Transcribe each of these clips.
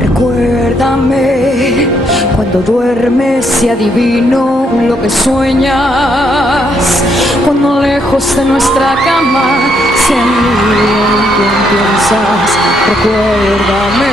Recuérdame cuando duermes y adivino lo que sueñas. Cuando lejos de nuestra cama siempre en quien piensas. Recuérdame.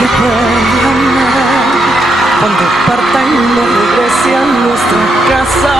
Recuérdame cuando parta y no regrese a nuestra casa.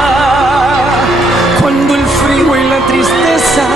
Cuando el frío y la tristeza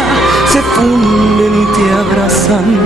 se funden y te abrazan,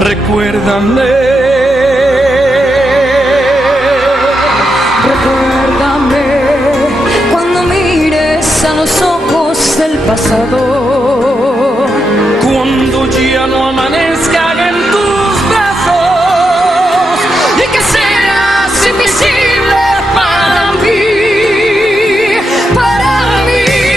recuérdame. Recuérdame cuando mires a los ojos del pasado.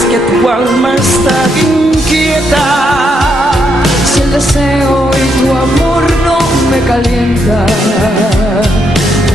Que tu alma está inquieta. Si el deseo y tu amor no me calientan,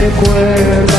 recuérdame.